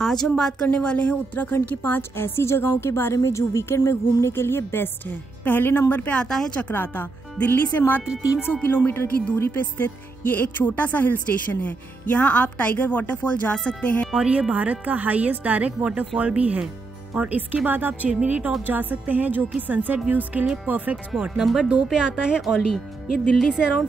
आज हम बात करने वाले हैं उत्तराखंड की पाँच ऐसी जगहों के बारे में जो वीकेंड में घूमने के लिए बेस्ट है। पहले नंबर पे आता है चक्राता। दिल्ली से मात्र 300 किलोमीटर की दूरी पे स्थित ये एक छोटा सा हिल स्टेशन है। यहाँ आप टाइगर वाटरफॉल जा सकते हैं और ये भारत का हाईएस्ट डायरेक्ट वाटरफॉल भी है। और इसके बाद आप चिरमिरी टॉप जा सकते हैं, जो कि सनसेट व्यूज़ के लिए परफेक्ट स्पॉट। नंबर दो पे आता है ओली। ये दिल्ली से अराउंड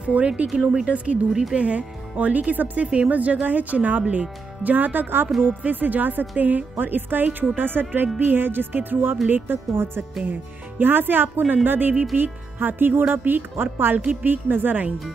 480 किलोमीटर की दूरी पे है। ओली की सबसे फ़ेमस जगह है चिनाब लेक जहाँ तक आप रोपवे से जा सकते हैं और इसका एक छोटा सा ट्रैक भी है, जिसके थ्रू आप लेक तक पहुँच सकते हैं। यहाँ से आपको नंदा देवी पीक हाथीघोड़ा पीक और पालकी पीक नज़र आएँगी।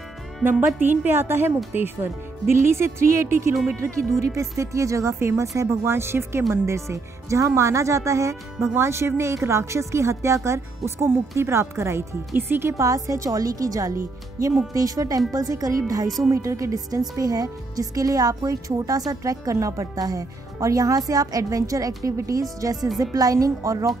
नंबर तीन पे आता है मुक्तेश्वर। दिल्ली से 380 किलोमीटर की दूरी पे स्थित ये जगह फ़ेमस है भगवान शिव के मंदिर से, जहाँ माना जाता है भगवान शिव ने एक राक्षस की हत्या कर उसको मुक्ति प्राप्त कराई थी। इसी के पास है चौली की जाली। ये मुक्तेश्वर टेंपल से करीब 250 मीटर के डिस्टेंस पे है, जिसके लिए आपको एक छोटा सा ट्रैक करना पड़ता है। और यहाँ से आप एडवेंचर एक्टिविटीज़ जैसे जिप लाइनिंग और रॉक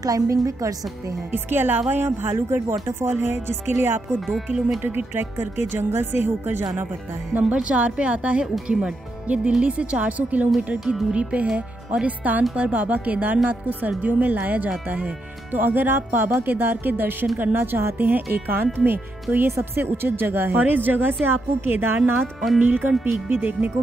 क्लाइंबिंग भी कर सकते हैं। इसके अलावा यहाँ भालूगढ़ वाटरफॉल है, जिसके लिए आपको दो किलोमीटर की ट्रैक करके जंगल से होकर जाना पड़ता है। नंबर चार पे आता है ऊखीमठ ये दिल्ली से 400 किलोमीटर की दूरी पे है और इस स्थान पर बाबा केदारनाथ को सर्दियों में लाया जाता है। तो अगर आप बाबा केदार के दर्शन करना चाहते हैं एकांत में तो ये सबसे उचित जगह है। और इस जगह से आपको केदारनाथ और नीलकंठ पीक भी देखने को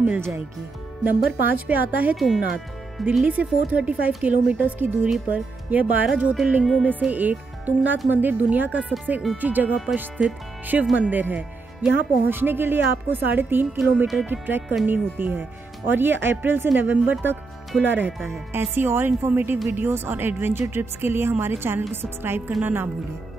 मिल जाएगी। नंबर पाँच पे आता है तुंगनाथ। दिल्ली से 435 किलोमीटर की दूरी पर यह 12 ज्योतिर्लिंगों में से एक तुंगनाथ मंदिर दुनिया का सबसे ऊँची जगह पर स्थित शिव मंदिर है। यहाँ पहुँचने के लिए आपको साढ़े तीन किलोमीटर की ट्रैक करनी होती है और ये अप्रैल से नवंबर तक खुला रहता है। ऐसी और इन्फॉर्मेटिव वीडियोस और एडवेंचर ट्रिप्स के लिए हमारे चैनल को सब्सक्राइब करना ना भूलें।